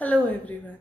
Hello everyone.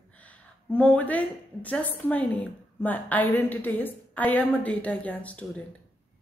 More than just my name, my identity is I am a data gyan student.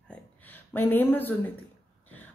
Hi. My name is Uniti.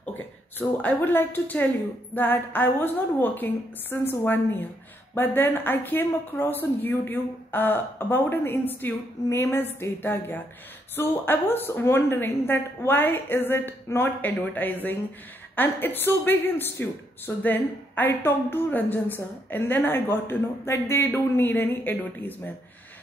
Okay, so I would like to tell you that I was not working since one year, but then I came across on YouTube uh, about an institute named as Data Gyan. So I was wondering that why is it not advertising and it's so big institute. So then i talked to ranjan sir and then i got to know that they don't need any advertisement.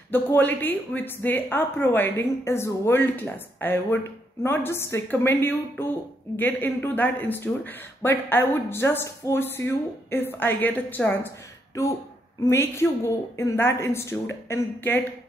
The quality which they are providing is world class i would not just recommend you to get into that institute but i would just force you if i get a chance to make you go in that institute and get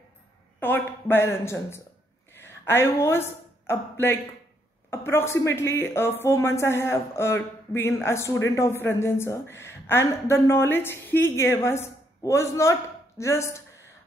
taught by ranjan sir. I was a like approximately uh, four months I have uh, been a student of Ranjan sir and the knowledge he gave us was not just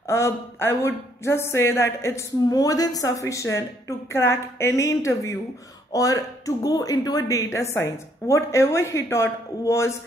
uh, I would just say that it's more than sufficient to crack any interview or to go into a data science. Whatever he taught was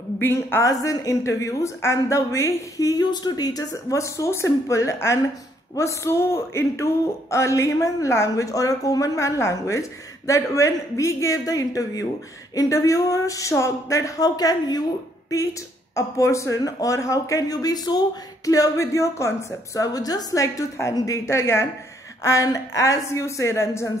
being asked in interviews and the way he used to teach us was so simple and was so into a layman language or a common man language that when we gave the interview, interviewer was shocked that how can you teach a person or how can you be so clear with your concept. So I would just like to thank Data Gyan and as you say Ranjan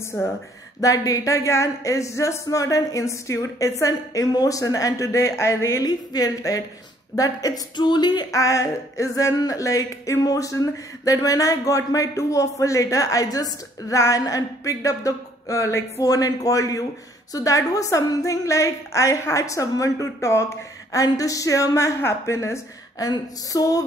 sir, that Data Gyan is just not an institute, it's an emotion and today I really felt it that it's truly uh, is an like emotion that when I got my two offer letter I just ran and picked up the uh, like phone and called you. So that was something like I had someone to talk and to share my happiness. And so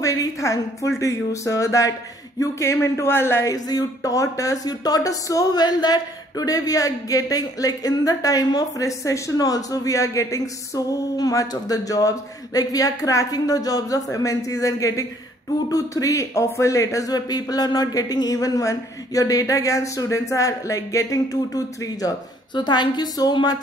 very thankful to you sir that you came into our lives you taught us you taught us so well that today we are getting like in the time of recession also we are getting so much of the jobs. Like we are cracking the jobs of MNCs and getting two to three offer letters where people are not getting even one. Your data gyan students are like getting two to three jobs. So thank you so much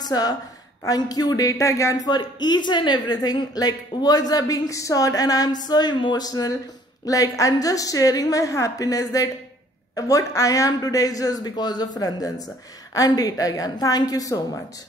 sir. Thank you data gyan for each and everything. Like words are being short and i'm so emotional. Like i'm just sharing my happiness that what I am today is just because of Ranjan sir and Data Gyan. Thank you so much.